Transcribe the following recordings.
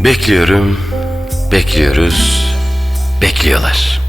Bekliyorum, bekliyoruz, bekliyorlar.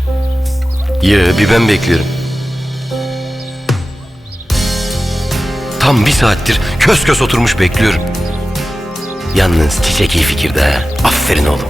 Ya bir ben bekliyorum. Tam bir saattir kös kös oturmuş bekliyorum. Yalnız çiçek iyi fikirde ha. Aferin oğlum.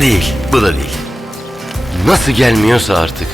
Değil, bu da değil. Nasıl gelmiyorsa artık.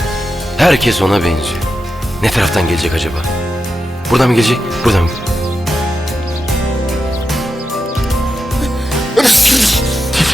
Herkes ona benziyor. Ne taraftan gelecek acaba? Buradan mı gelecek? Buradan mı?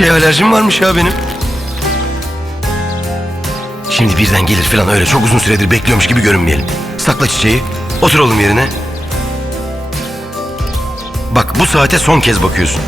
Çiçeğe alerjim varmış ya benim. Şimdi birden gelir falan öyle çok uzun süredir bekliyormuş gibi görünmeyelim. Sakla çiçeği. Otur oğlum yerine. Bak bu saate son kez bakıyorsun.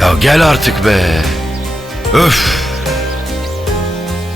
Ya gel artık be. Öf.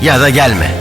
Ya da gelme.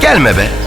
Gelme be.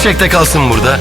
Çiçek de kalsın burada.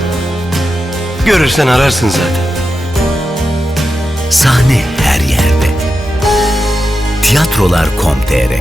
Görürsen ararsın zaten. Sahne her yerde. Tiyatrolar.com.tr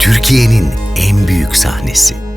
Türkiye'nin en büyük sahnesi.